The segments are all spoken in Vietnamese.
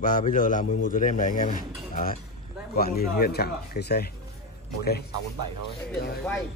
Và bây giờ là 11 giờ đêm này anh em này. Đấy. Các bạn nhìn hiện trạng cái xe. Ok. 647 thôi. biển quay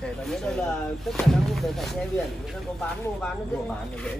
Xe và nghĩa là tất cả các vùng đều phải xe biển người ta có bán mua bán nó dễ bán nó dễ.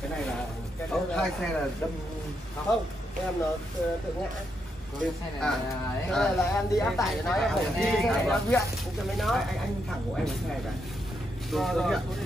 Cái này là Cái Ô, hai xe là đâm không em nó tự, ngã Cái xe này À. là đấy. Là, là em đi áp tải cho nó em phải đi xe này nó viện cho mấy nó anh anh thẳng của anh cái xe này cả.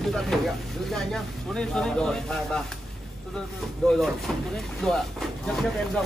Chúng ta thử nghiệm. Giữ nhanh nhá. Xuống đi, xuống đi. Rồi, hai, ba. Rồi rồi. Rồi ạ. Chấp chấp em rộng.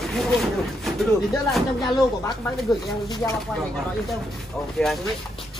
Từ từ. thì nữa là trong Zalo của bác bác đã gửi cho em video bác quay này cho nó yên tâm Ok anh.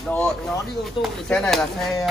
nó nó đi ô tô thì Xe này là xe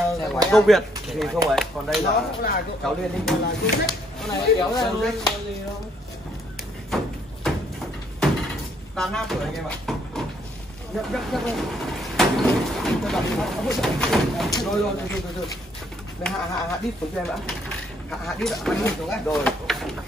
câu à? Việt thì không ấy. Còn đây là cháu Liên Ninh. là du khách con này kéo ra luôn Tàn nam của anh em ạ. nhấp nhấp nhấp lên Rồi rồi từ từ. Đây hạ hạ hạ đít xuống cho em đã. Hạ hạ ạ. Hạ xuống anh. Rồi.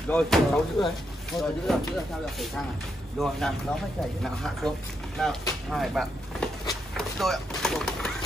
Rồi cháu giữ đấy. rồi giữ được giữ được sao được phải sang à Rồi nào nó phải chảy nào hạ xuống. Nào hai bạn. Rồi ạ.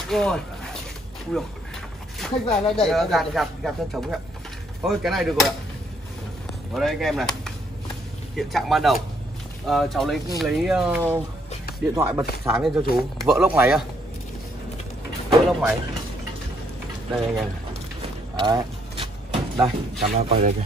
Rồi. Ui dồi. khách về nó đẩy gạt đẩy gạt gạt chân trống ạ. Thôi cái này được rồi ạ. Ở đây anh em này. Hiện trạng ban đầu. Ờ, cháu lấy lấy ờ, điện thoại bật sáng lên cho chú. Vỡ lốc máy à? Vỡ lốc máy. Đây anh em. này. Đấy. Đây, camera quay đây kìa.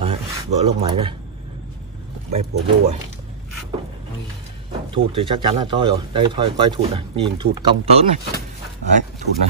Đấy, vỡ lốc máy này. Bẹp của vô rồi. Thụt thì chắc chắn là to rồi. Đây thôi quay thụt này, nhìn thụt cong tớn này. Đấy, thụt này.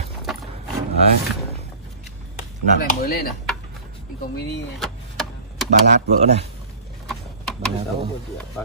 Đấy. Nào. Cái này mới lên à? Thì có mini này. ba lát vỡ này ba lát vỡ.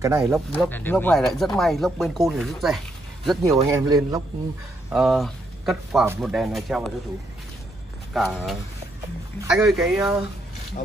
cái này lốc lốc lốc này lại rất may lốc bên côn thì rất rẻ rất nhiều anh em lên lốc ờ, cất quả một đèn này treo vào cho chú cả anh ơi cái ờ,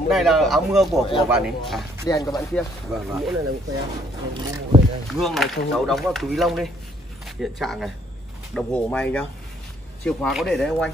này là áo mưa của của bạn ấy. À, đèn của bạn kia. Vâng vâng. Này là của em gương này cháu đóng vào túi lông đi. Hiện trạng này. Đồng hồ may nhá. Chìa khóa có để đấy không anh?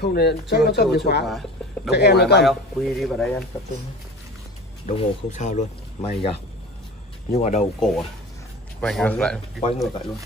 Không nên chắc nó cầm chìa khóa. đồng em hồ may cầm. không? Quy đi vào đây em. Tập trung đồng hồ không sao luôn. May nhờ. Nhưng mà đầu cổ à. Quay ngược lại. quay ngược lại luôn.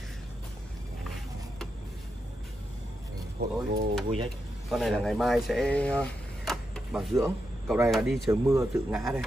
Ô, vui đấy. Con này là ngày mai sẽ ờ, bảo dưỡng. Cậu này là đi trời mưa tự ngã đây.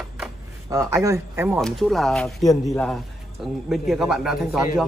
Ờ, anh ơi em hỏi một chút là tiền thì là ừ, bên kia các bạn đã thanh toán chưa?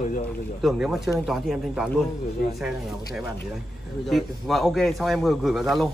tưởng nếu mà chưa thanh toán thì em thanh toán luôn. Vì xe này nó sẽ bàn thì đây? Thì, và ok xong em vừa gửi vào zalo.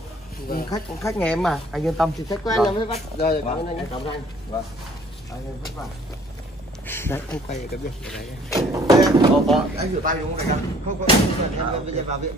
Ừ, khách khách nhà em mà anh yên tâm. Thì khách quen Vâng. là mới bắt. Rồi vâng anh. em cảm ơn anh. Vâng. Anh em vất vả. Đấy anh quay cái việc của đấy. Đây, có có anh rửa tay đúng không anh không có em bây giờ vào viện